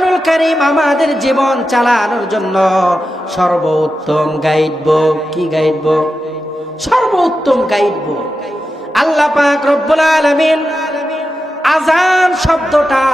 কোরআনুল করিম আমাদের জীবন চালানোর জন্য সর্বোত্তম গাইড বুক কি গাইড বুক সর্বোত্তম গাইড বুক আল্লাহ পাক রব্বুল আলামিন আজান শব্দটা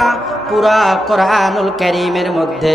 পুরা কোরআনুল করিমের মধ্যে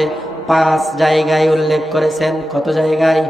পাঁচ জায়গায় উল্লেখ করেছেন। কত জায়গায়?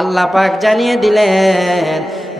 আল্লাহ পাক জানিয়ে দিলেন,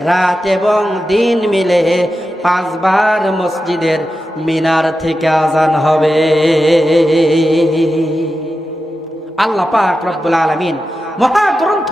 রাত এবং দিন মিলে পাঁচবার মসজিদের মিনার থেকে আজান হবে। আল্লাহ পাক রব্বুল আলামিন মহাগ্রন্থ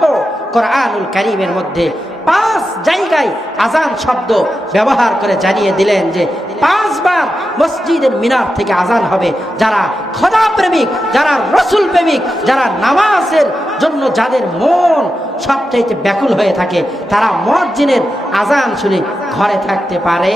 কোরআনুল কারীমের মধ্যে পাঁচ জায়গায় আজান শব্দ ব্যবহার করে জানিয়ে দিলেন যে পাঁচবার মসজিদের মিনার থেকে আজান হবে। যারা খোদা প্রেমিক, যারা রসুল প্রেমিক, যারা নামাজের জন্য যাদের মন সবচাইতে ব্যাকুল হয়ে থাকে, তারা মসজিদের আজান শুনে ঘরে থাকতে পারে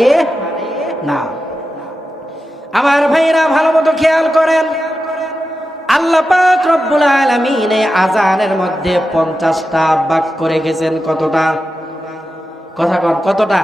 না। আমার ভাইরা ভালো মতো খেয়াল করেন। আল্লাহ পাক রব্বুল আলামিন এই আজানের মধ্যে পঞ্চাশটা বাক্য রেখেছেন কতটা? কথা কন, কতটা?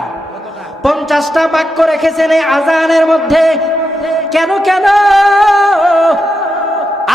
পঞ্চাশটা বাক্য রেখেছেন এই আজানের মধ্যে। কেন কেন?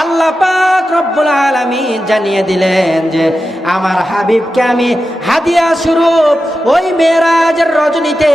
আল্লাহ পাক রব্বুল আলামিন জানিয়ে দিলেন যে, আমার হাবিবকে আমি হাদিয়া স্বরূপ ওই মেরাজের রজনীতে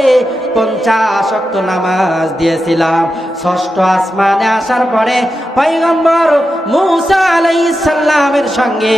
পঞ্চাশ অক্ত নামাজ দিয়েছিলাম। ষষ্ঠ আসমানে আসার পরে পয়গম্বর মুসা আলাইহিস সালামের সঙ্গে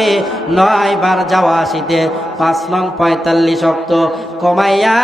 নয় বার যাওয়া আসিতে পাঁচ নং পঁয়তাল্লিশ অক্ত কমাইয়া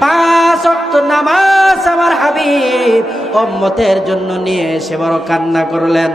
পাঁচ অক্ত নামাজ আমার হাবিব উম্মতের জন্য নিয়ে এসে বড় কান্না করলেন।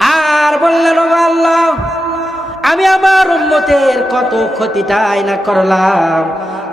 আর বললেন, "ওগো আল্লাহ, আমি আমার উম্মতের কত ক্ষতিটাই না করলাম?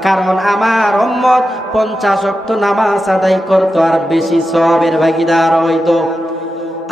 কারণ আমার উম্মত পঞ্চাশ অক্ত নামাজ আদায় করতো আর বেশি সবের ভাগিদার হইতো।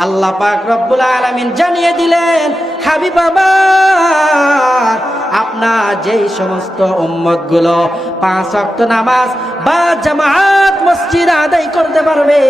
আল্লাহ পাক রব্বুল আলামিন জানিয়ে দিলেন, হাবিব আমার, আপনার যেই সমস্ত উম্মতগুলো পাঁচ অক্ত নামাজ বা জামাত মসজিদ আদায় করতে পারবে,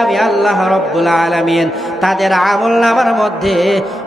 আমি আল্লাহ রব্বুল আলামিন তাদের আমল নামার মধ্যে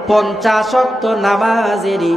পঞ্চাশ অক্ত নামাজেরই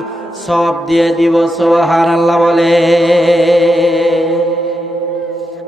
সব দিয়ে দিব সোহান আল্লাহ বলে।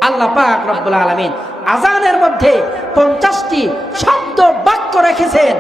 আল্লাহ পাক রব্বুল আলামিন আজানের মধ্যে পঞ্চাশটি শব্দ বাক্য রেখেছেন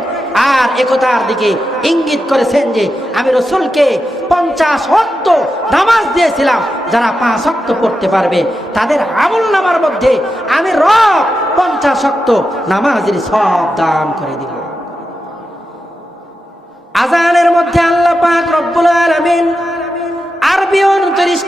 আর একতার দিকে ইঙ্গিত করেছেন যে, আমি রসুলকে পঞ্চাশ অক্ত নামাজ দিয়েছিলাম, যারা পাঁচ অক্ত পড়তে পারবে, তাদের আমল নামার মধ্যে আমি রব পঞ্চাশ অক্ত নামাজের সব দান করে দিলাম। আজানের মধ্যে আল্লাহ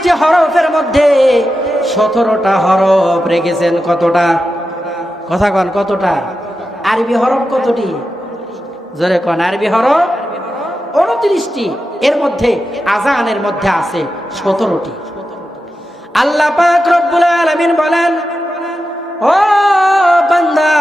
উনত্রিশটি হরফের মধ্যে সতেরোটা হরফ রেখেছেন কতটা? কথা কন, কতটা? আরবি হরফ কতটি? জোরে কন, আরবি হরফ উনত্রিশটি। এর মধ্যে আজানের মধ্যে আছে সতেরোটি। আল্লাহ পাক রব্বুল আলামিন বলেন, ও বান্দা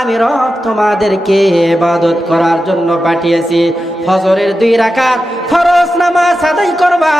আমি রব তোমাদেরকে ইবাদত করার জন্য পাঠিয়েছি। ফজরের দুই রাকাত ফরজ নামাজ আদায় করবা,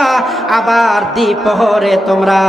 আবার দ্বিপহরে তোমরা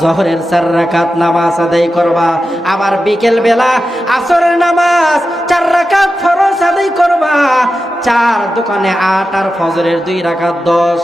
জহরের চার রাকাত নামাজ আদায় করবা, আবার বিকেল বেলা আসরের নামাজ চার রাকাত ফরজ আদায় করবা, চার দোকানে আট আর ফজরের দুই রাকাত দশ।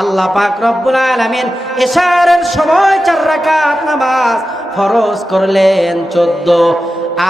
আল্লাহ পাক রব্বুল আলামিন এশারের সময় চার রাকাত নামাজ ফরজ করলেন চোদ্দ।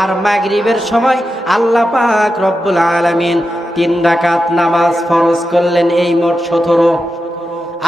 আর মাগরিবের সময় আল্লাহ পাক রব্বুল আলামিন তিন রাকাত নামাজ ফরজ করলেন এই মোট সতেরো।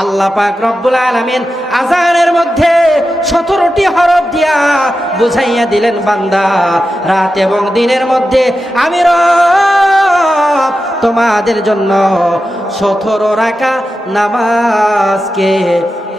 আল্লাহ পাক রব্বুল আলামিন আজানের মধ্যে সতেরোটি হরফ দিয়া বুঝাইয়া দিলেন, বান্দা, রাত এবং দিনের মধ্যে আমি তোমাদের জন্য সতেরো রাখা নামাজকে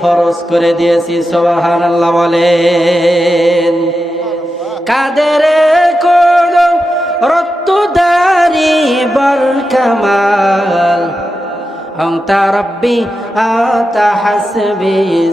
ফরজ করে দিয়েছি সবাহান আল্লাহ বলেন। কাদের কোন রত্তুদারি বর কামাল? রব্বি, আতা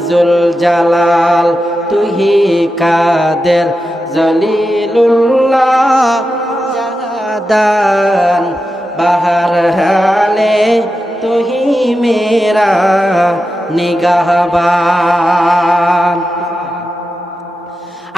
জুল জালাল। তুহি কাদের জলিলুল্লাহ বাহার হালে তুহি মেরা নিগাহবান।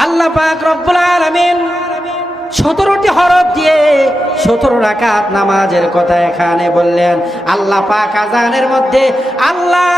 আল্লাহ পাক রব্বুল আলামিন সতেরোটি হরফ দিয়ে সতেরো রাকাত নামাজের কথা এখানে বললেন। আল্লাহ পাক আজানের মধ্যে আল্লাহ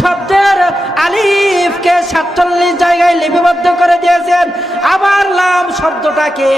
শব্দের আলিফকে সাতচল্লিশ জায়গায় লিপিবদ্ধ করে দিয়েছেন। আবার লাম শব্দটাকে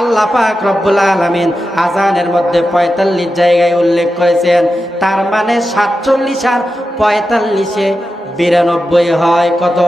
আল্লাহ পাক রব্বুল আলমিন আজানের মধ্যে পঁয়তাল্লিশ জায়গায় উল্লেখ করেছেন। তার মানে সাতচল্লিশ আর পঁয়তাল্লিশে বিরানব্বই হয় কত?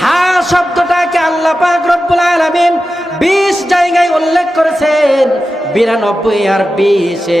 হা শব্দটাকে আল্লাহ পাক আলামিন 20 জায়গায় উল্লেখ করেছেন। 92 আর বিশে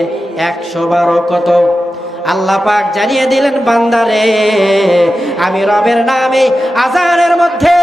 একশো বারো কত? আল্লাহ পাক জানিয়ে দিলেন, বান্দারে, আমি রবের নামে আজানের মধ্যে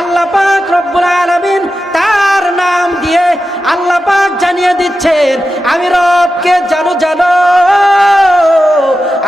আল্লাহ পাক রব্বুল আলামিন তার নাম দিয়ে আল্লাহ পাক জানিয়ে দিচ্ছেন, আমি রবকে জানো জানো,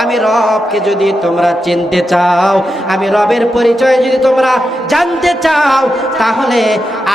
আমি রবকে যদি তোমরা চিনতে চাও, আমি রবের পরিচয় যদি তোমরা জানতে চাও, তাহলে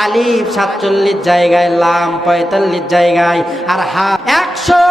আলিফ সাতচল্লিশ জায়গায়, লাম পঁয়তাল্লিশ জায়গায়, আর হা একশো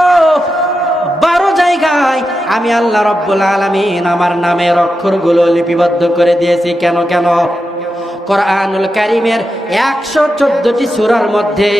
বারো জায়গায় আমি আল্লাহ রব্বুল আলমিন আমার নামের অক্ষরগুলো লিপিবদ্ধ করে দিয়েছি। কেন কেন? কোরআনুল কারিমের একশো চোদ্দটি সুরার মধ্যে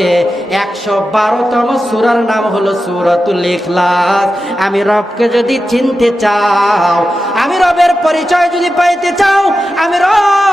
একশো বারোতম সুরার নাম হলো সুরতুল ইখলাস। আমি রবকে যদি চিনতে চাও, আমি রবের পরিচয় যদি পাইতে চাও, আমি তোমরা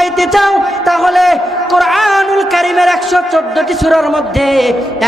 পাইতে চাও, তাহলে কোরআনুল কারিমের একশো চোদ্দটি সুরার মধ্যে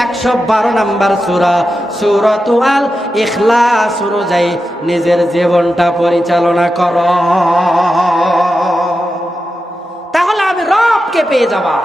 একশো বারো নাম্বার সুরা সুরতুয়াল ইখলাস অনুযায়ী নিজের জীবনটা পরিচালনা করো। তাহলে আমি রবকে পেয়ে যাবা।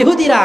ইহুদিরা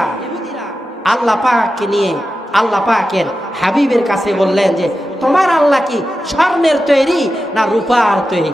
আল্লাহ পাককে নিয়ে, আল্লাহ পাকের হাবিবের কাছে বললেন যে, তোমার আল্লাহ কি স্বর্ণের তৈরি না রূপার তৈরি?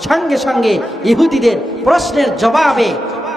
সঙ্গে সঙ্গে ইহুদিদের প্রশ্নের জবাবে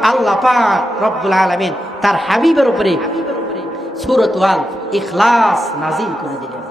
আল্লাহ পাক রব্বুল আলমিন তার হাবিবের উপরে সুরত ওয়াল ইখলাস নাজিল করে দিলেন।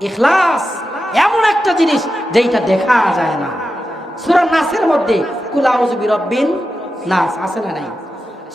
ইখলাস এমন একটা জিনিস যেটা দেখা যায় না। সুরা নাসের মধ্যে কুলাউজ বিরব্বিন নাস আছে না নাই?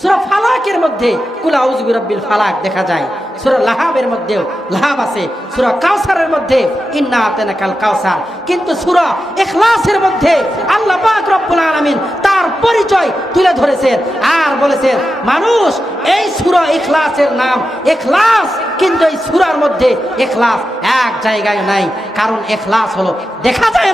সুরা ফালাকের মধ্যে কুলাউজ বিরব্বিল ফালাক দেখা যায়। সুরা লাহাবের মধ্যেও লাহাব আছে। সুরা কাউসারের মধ্যে ইন্না আতেনা কাল কাউসার। কিন্তু সুরা ইখলাসের মধ্যে আল্লাহ পাক রব্বুল আলামিন তার পরিচয় তুলে ধরেছেন আর বলেছেন, মানুষ, এই সুরা ইখলাসের নাম ইখলাস, কিন্তু এই সুরার মধ্যে এখলাস এক জায়গায় নাই। কারণ এখলাস হলো, দেখা যায়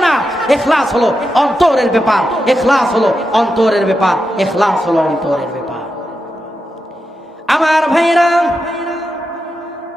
না এখলাস হলো অন্তরের ব্যাপার। এখলাস হলো অন্তরের ব্যাপার। এখলাস হলো অন্তরের ব্যাপার। ভাইরা,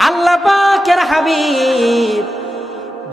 আল্লাহ পাকের হাবিব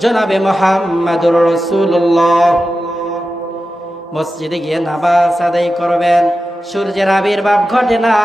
জনাবে মোহাম্মদুর রসুল্লাহ মসজিদে গিয়ে নামাজ আদায় করবেন। সূর্যের আবির্ভাব ঘটে না।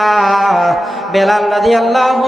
বেলাল রাদি আল্লাহ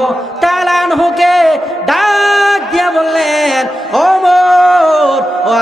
তালানহুকে ডাক দিয়া বললেন, ও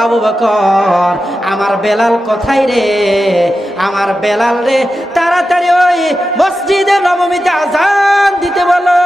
আবু বকর, আমার বেলাল কোথায় রে? আমার বেলাল রে, তাড়াতাড়ি ওই মসজিদে নবমীতে আজান দিতে বলো।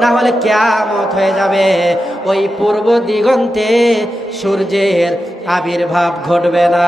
না হলে কেয়ামত হয়ে যাবে। ওই পূর্ব দিগন্তে সূর্যের আবির্ভাব ঘটবে না।